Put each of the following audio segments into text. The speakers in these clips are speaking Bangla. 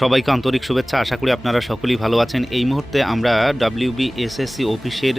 সবাইকে আন্তরিক শুভেচ্ছা। আশা করি আপনারা সকলেই ভালো আছেন। এই মুহূর্তে আমরা ডাব্লিউবি এসএসসি অফিসের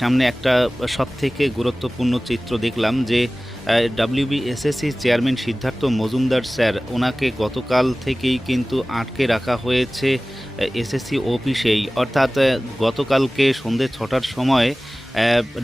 সামনে একটা সবথেকে গুরুত্বপূর্ণ চিত্র দেখলাম যে WB SSC chairman Siddhartha Majumdar sir, ওনাকে গতকাল থেকেই কিন্তু আটকে রাখা হয়েছে এসএসসি অফিসেই। অর্থাৎ গতকালকে সন্ধে ছটার সময়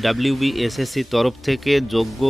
ডাব্লিউবি এসএসসির তরফ থেকে যোগ্য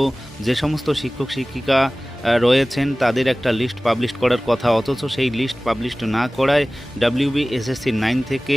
যে সমস্ত শিক্ষক শিক্ষিকা রয়েছেন, তাদের একটা লিস্ট পাবলিশ করার কথা। অথচ সেই লিস্ট পাবলিশ না করায় ডাব্লিউবি এসএসসি নাইন থেকে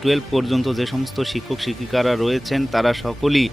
টুয়েলভ পর্যন্ত যে সমস্ত শিক্ষক শিক্ষিকারা রয়েছেন, তারা সকলেই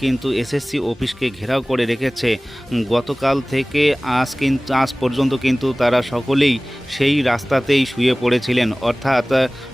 কিন্তু এসএসসি অফিসকে ঘেরাও করে রেখেছে গতকাল থেকে আজ কিন্তু আজ পর্যন্ত কিন্তু তারা সকলেই সেই রাস্তাতেই শুয়ে পড়েছিলেন। অর্থাৎ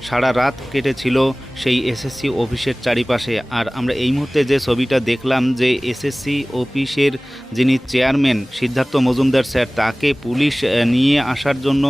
সারা রাত কেটেছিল সেই এসএসসি অফিসের চারিপাশে। আর আমরা এই মুহূর্তে যে ছবিটা দেখলাম যে এসএসসি অফিসের যিনি চেয়ারম্যান সিদ্ধার্থ মজুমদার স্যার, তাকে পুলিশ নিয়ে আসার জন্য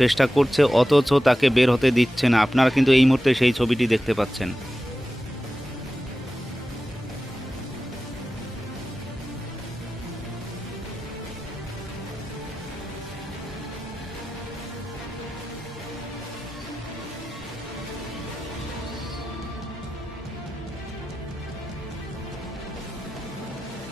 চেষ্টা করছে, অথচ তাকে বের হতে দিচ্ছে না। আপনারা কিন্তু এই মুহূর্তে সেই ছবিটি দেখতে পাচ্ছেন।